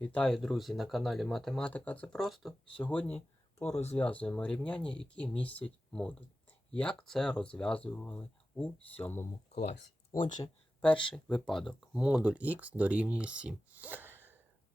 Вітаю, друзі, на каналі Математика це просто. Сьогодні порозв'язуємо рівняння, які містять модуль. Як це розв'язували у 7 класі. Отже, перший випадок. Модуль х дорівнює 7.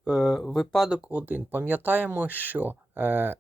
Е, випадок 1. Пам'ятаємо, що е,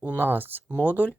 у нас модуль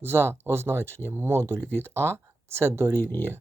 за означенням модуль від А це дорівнює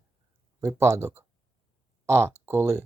випадок А, коли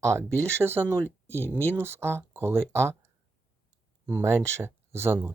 А більше за 0 і мінус А, коли А менше за 0.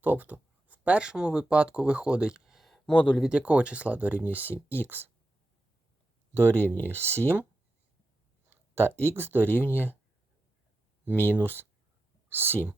Тобто, в першому випадку виходить модуль від якого числа дорівнює 7? Х дорівнює 7 та х дорівнює мінус 7.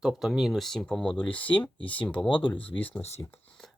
Тобто мінус 7 по модулі 7 і 7 по модулю, звісно, 7.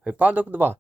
Випадок 2.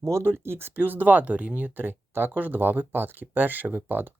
Модуль х плюс 2 дорівнює 3. Також два випадки. Перший випадок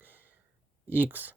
х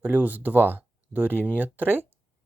плюс 2 дорівнює 3,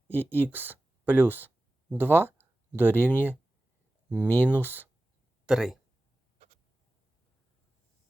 і х плюс 2 дорівнює мінус 3.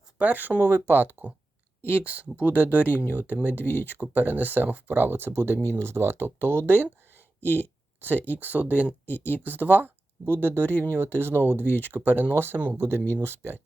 В першому випадку х буде дорівнювати, ми двієчку перенесемо вправо, це буде мінус 2, тобто 1. І це х1 і х2 буде дорівнювати, знову двієчку переносимо, буде мінус 5.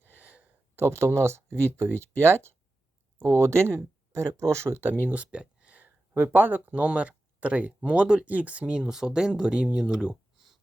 Тобто в нас відповідь 5, о, 1, перепрошую, та мінус 5. Випадок номер 3. Модуль х-1 дорівнює 0.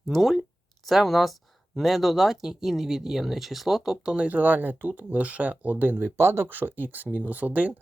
0 це в нас недодатнє і невід'ємне число, тобто нейтральне тут лише один випадок, що х-1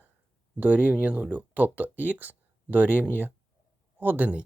дорівнює 0. Тобто х дорівнює 1.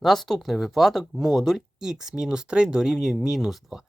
Наступний випадок модуль х-3 дорівнює мінус 2.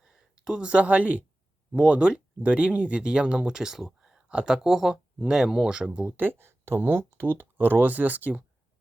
Тут взагалі модуль дорівнює від'ємному числу. А такого не може бути, тому тут розв'язків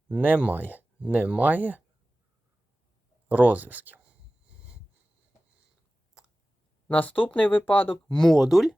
немає. Немає розв'язків. Наступний випадок модуль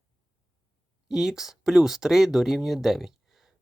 х плюс 3 дорівнює 9.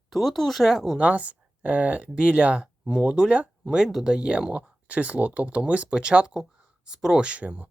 Тут уже у нас е, біля модуля ми додаємо число. Тобто ми спочатку спрощуємо.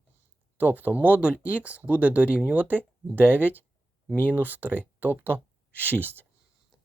Тобто модуль х буде дорівнювати 9 мінус 3, тобто 6.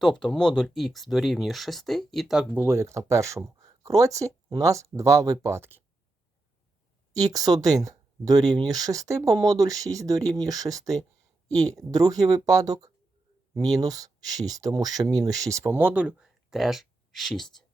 Тобто модуль х дорівнює 6, і так було, як на першому кроці, у нас два випадки. х1 дорівнює 6, бо модуль 6 дорівнює 6. І другий випадок мінус 6, тому що мінус 6 по модулю теж 6.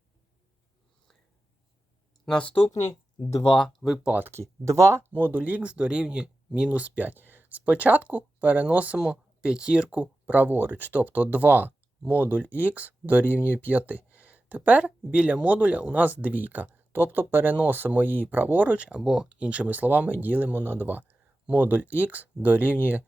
Наступні два випадки. 2 модуль х дорівнює мінус 5. Спочатку переносимо п'ятірку праворуч, тобто 2 модуль х дорівнює 5. Тепер біля модуля у нас двійка. Тобто переносимо її праворуч, або, іншими словами, ділимо на 2. Модуль х дорівнює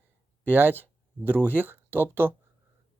5 других, тобто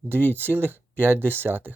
2,5.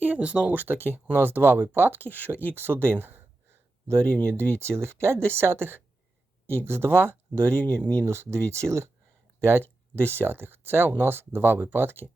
І знову ж таки, у нас два випадки, що х1 дорівнює 2,5, х2 дорівнює мінус 2,5. Це у нас два випадки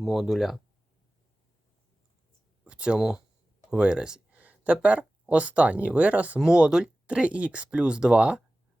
модуля в цьому виразі. Тепер останній вираз модуль 3х плюс 2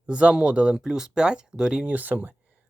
за модулем плюс 5 дорівнює 7.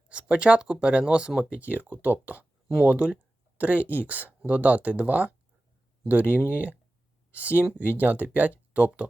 Спочатку переносимо п'ятірку, тобто модуль 3х додати 2 дорівнює 7 відняти 5, тобто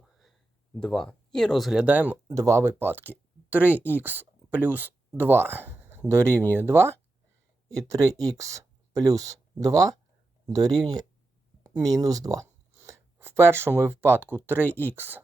2. І розглядаємо два випадки. 3х плюс 2 дорівнює 2, і 3х плюс 2 дорівнює мінус 2. В першому випадку 3х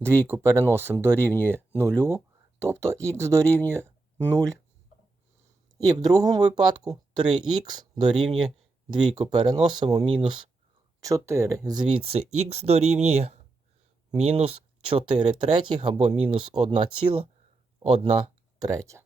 двійку переносимо дорівнює 0, тобто х дорівнює 0. І в другому випадку 3х дорівнює двійку переносимо мінус 4. Звідси х дорівнює мінус 4 третіх або мінус 1,1 третя.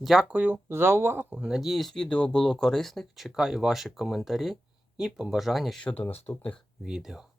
Дякую за увагу. Надіюсь, відео було корисним. Чекаю ваші коментарі і побажання щодо наступних відео.